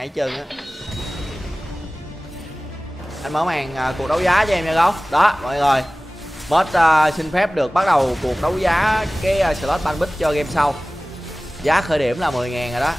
ngày hết trơn á anh mở màn à, cuộc đấu giá cho em nha gấu đó mọi người mất à, xin phép được bắt đầu cuộc đấu giá cái à, slot ban bích cho game sau Giá khởi điểm là 10.000 rồi đó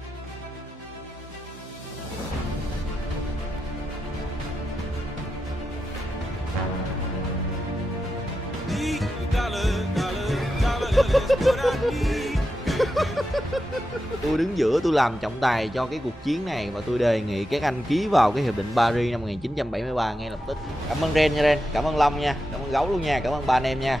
tôi đứng giữa tôi làm trọng tài cho cái cuộc chiến này và tôi đề nghị các anh ký vào cái hiệp định Paris năm 1973 ngay lập tức. Cảm ơn Ren nha Ren cảm ơn Long nha cảm ơn Gấu luôn nha cảm ơn ba anh em nha.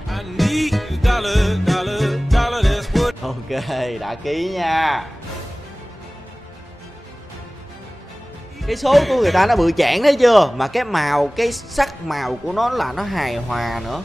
Ok đã ký nha. Cái số của người ta nó bự chản thấy chưa? Mà cái màu cái sắc màu của nó là nó hài hòa nữa.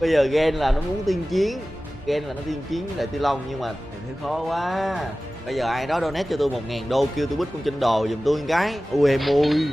Bây giờ gen là nó muốn tiên chiến gen là nó tiên chiến với lại tiêu long nhưng mà thì thấy khó quá. Bây giờ ai đó donate cho tôi một ngàn đô, kêu tôi bích con trên đồ, giùm tôi một cái. Ui, em ui.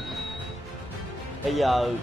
Bây giờ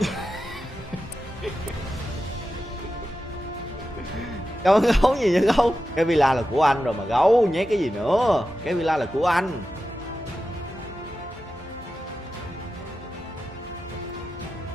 cảm ơn gấu gì vậy gấu? Cái villa là của anh rồi mà gấu, nhét cái gì nữa? Cái villa là của anh.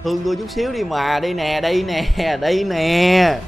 Thương tôi chút xíu đi mà, đây nè đây nè đây nè.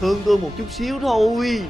Thương tôi một chút xíu thôi.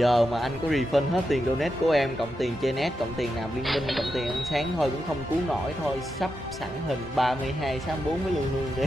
Giờ mà anh có refund hết tiền donate của em, cộng tiền chơi net, cộng tiền nạp liên minh, cộng tiền ăn sáng thôi, cũng không cứu nổi thôi, sắp sẵn hình 32 64 với lương hương đi.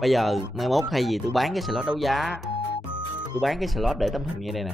Bây giờ mai mốt thay vì tôi bán cái slot đấu giá tôi bán cái slot để tấm hình nghe đây nè.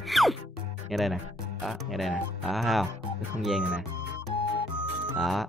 Nghe đây nè. Đó, nghe đây nè. Đó, thấy không? Cái không gian này nè. Đó.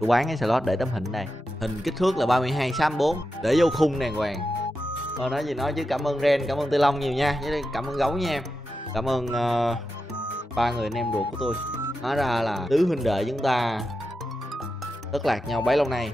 Tôi bán cái slot để tấm hình đây. Hình kích thước là 32 64 để vô khung đàng hoàng. Thôi nói gì nói chứ, cảm ơn ren, cảm ơn tư long nhiều nha. Với cảm ơn gấu nha em cảm ơn uh, ba người anh em ruột của tôi. Hóa ra là tứ huynh đệ chúng ta thất lạc nhau bấy lâu nay.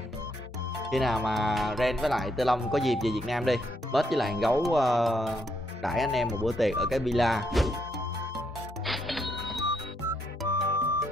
Khi nào mà ren với lại tư long có dịp về việt nam đi bớt với lại gấu uh, đãi anh em một bữa tiệc ở cái villa.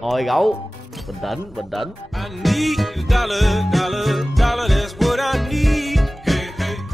Thôi gấu bình tĩnh bình tĩnh.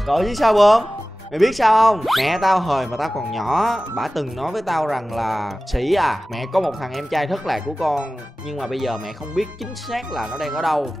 Cậu chứ sao bơm mày biết sao không? Mẹ tao hồi mà tao còn nhỏ bả từng nói với tao rằng là sĩ à mẹ có một thằng em trai thất lạc của con nhưng mà bây giờ mẹ không biết chính xác là nó đang ở đâu.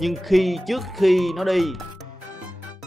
Nhưng khi trước khi nó đi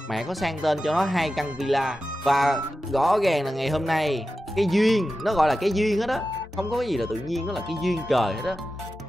mẹ có sang tên cho nó hai căn villa. Và rõ ràng là ngày hôm nay cái duyên nó gọi là cái duyên hết á. Không có cái gì là tự nhiên nó là cái duyên trời hết á.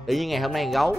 Tự nhiên ngày hôm nay gấu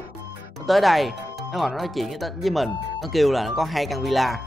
nó tới đây nó còn nó nói chuyện với, với mình. Nó kêu là nó có hai căn villa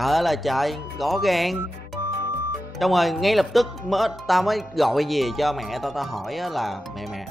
trời ơi là trời rõ ràng xong rồi ngay lập tức mới tao mới gọi về cho mẹ tao tao hỏi là mẹ mẹ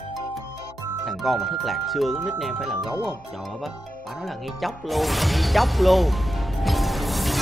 thằng con mà thất lạc xưa có nickname phải là gấu không? Trời ơi bác bà nói là ngay chóc luôn ngay chóc luôn.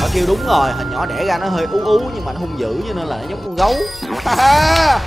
Bà kêu đúng rồi hình nhỏ đẻ ra nó hơi ú ú nhưng mà nó hung dữ cho nên là nó giống con gấu.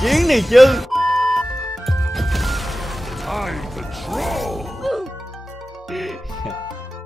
Chiến này chứ.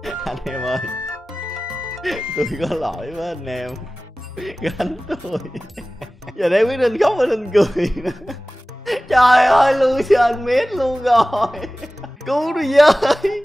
Anh em ơi tôi có lỗi với anh em. Gánh tôi. Giờ đây quyết định khóc hay định cười? Nữa trời ơi luôn sơn mít luôn rồi. Cứu tôi với.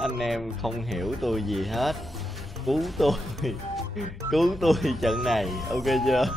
Anh em không hiểu tôi gì hết. Cứu tôi. Cứu tôi trận này. Ok chưa?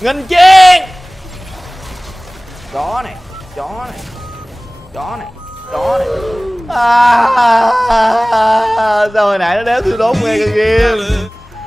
Nghìn chiên chó này chó này chó này chó này. À, sao hồi nãy nó đéo tôi đốt nghe con kia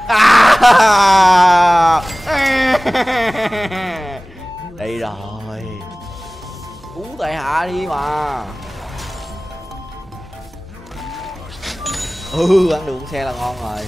à, đây rồi. Cứu tại hạ đi mà. Ừ ăn được xe là ngon rồi.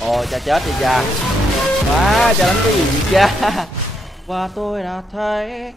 Ồ cha chết đi cha. Quá cha đánh cái gì vậy cha? Và tôi đã thấy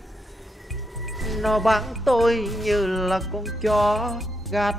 nó bắn tôi như là con chó gạt.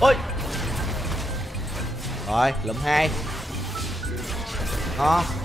Ôi! Rồi, lụm hai. Ngon.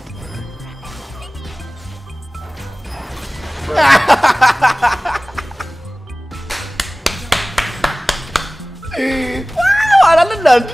Quá đánh đến đỉnh.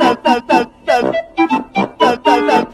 Đỉnh đỉnh đỉnh đỉnh. Đỉnh đỉnh đỉnh.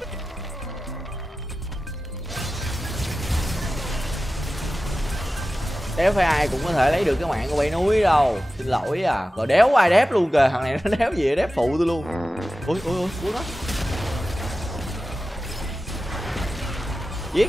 Đéo phải ai cũng có thể lấy được cái mạng của bay núi đâu. Xin lỗi à. Rồi đéo ai đép luôn kìa. Thằng này nó đéo gì đép phụ tôi luôn. Ui ui ui cuốn nó giết.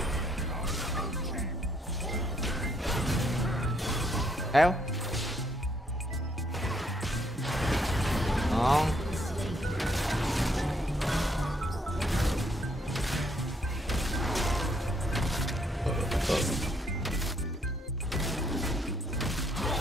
Theo ngon.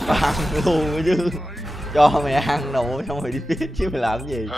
Ăn luôn chứ. Cho mày ăn đồ xong rồi đi biết chứ mày làm cái gì.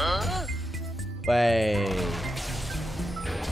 Về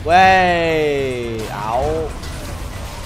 quê ẩu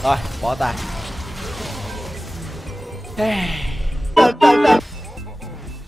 rồi bỏ tay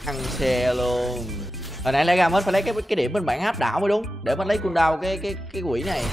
ăn xe luôn. Hồi nãy lấy ra mất phải lấy cái cái điểm bên bản áp đảo mới đúng, để mình lấy cooldown cái cái cái quỷ này.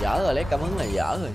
Dở rồi, lấy cảm ứng này dở rồi.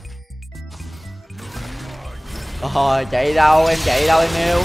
Rồi chạy đâu em, chạy đâu em yêu?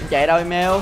Em chạy đâu em yêu?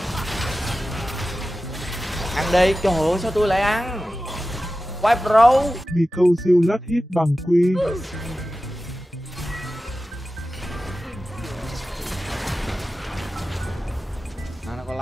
Ăn đi trời ơi sao tôi lại ăn? Quái pro. Vì câu siêu lát hit bằng quy.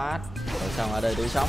Lát. Rồi xong ở đây tôi sống.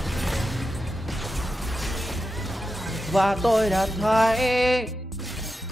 Và tôi đã thấy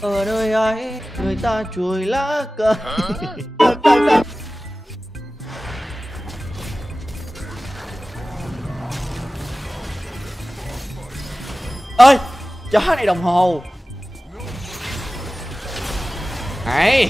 ở nơi ấy người ta chùi lá cờ. Ơi chó này đồng hồ. Hey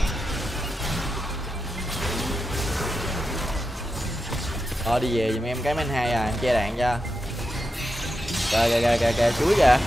Ờ đi về giùm em cái men hai à, em che đạn cho. Kìa kìa kìa kìa kìa chuối kìa.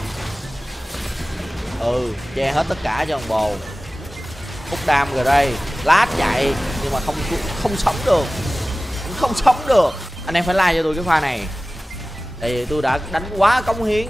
Ừ, che hết tất cả cho thằng bồ. Hút đam rồi đây, lát chạy nhưng mà không không sống được. Cũng không sống được. Anh em phải like cho tôi cái pha này. Tại vì tôi đã đánh quá cống hiến.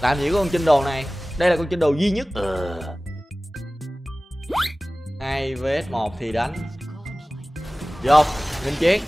Làm gì có con chinh đồ này. Đây là con chinh đồ duy nhất. hai vs một thì đánh. Vô, lên chiến.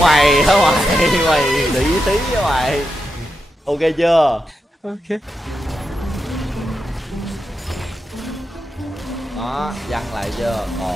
Mày hả mày? Mày lý tí hả mày? Ok chưa? Ok. đó văng lại chưa? Ồ.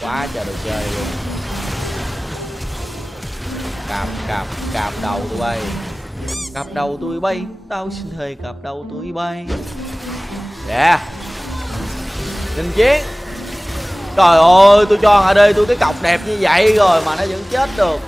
Quá trời đồ chơi luôn. Cạp cạp cạp đầu tôi bay. Cạp đầu tôi bay. Tao xin thề cạp đầu tôi bay. Yeah đình chiến trời ơi, tôi cho ở đây tôi cái cọc đẹp như vậy rồi mà nó vẫn chết được.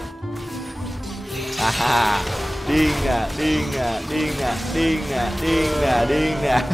À điên à điên à điên à điên à điên à điên à.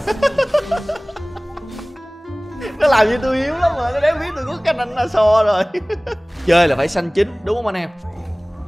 Nó làm như tôi yếu lắm mà, nó đéo biết tôi có cái anh so rồi. Chơi là phải xanh chính, đúng không anh em?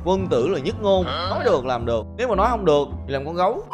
Quân tử là nhất ngôn, nói được, làm được. Nếu mà nói không được thì làm con gấu.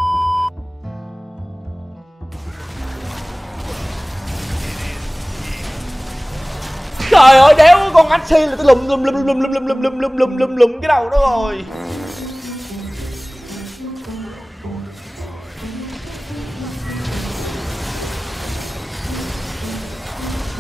Trời ơi đéo con con axi là tôi lùm lùm lùm lùm lùm lùm lùm lùm lùm lùm lùm lùm cái đầu đó rồi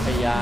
Ây da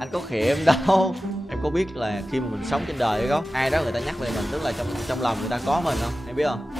Anh có khiệm đâu Em có biết là khi mà mình sống trên đời hay không Ai đó người ta nhắc về mình tức là trong trong lòng người ta có mình không Em biết không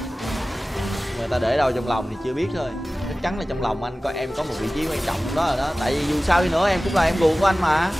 Người ta để đâu trong lòng thì chưa biết thôi chắc chắn là trong lòng anh coi em có một vị trí quan trọng đó rồi đó. Tại vì dù sao đi nữa, em cũng là em ruột của anh mà.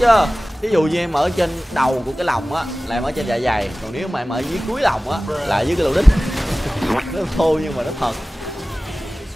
Chưa ví dụ như em ở trên đầu của cái lòng á, là em ở trên dạ dày. Còn nếu mà em ở dưới cuối lòng á, là dưới cái lỗ đít. Nó thô nhưng mà nó thật.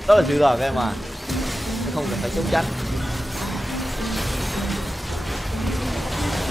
Đó là sự thật em mà nó không cần phải trốn tránh.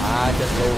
À chết luôn.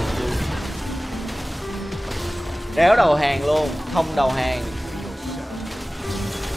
Đéo đầu hàng luôn, không đầu hàng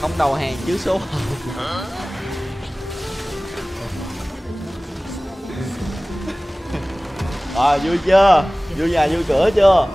không đầu hàng chứ số rồi à, vui chưa? Vui nhà vui cửa chưa?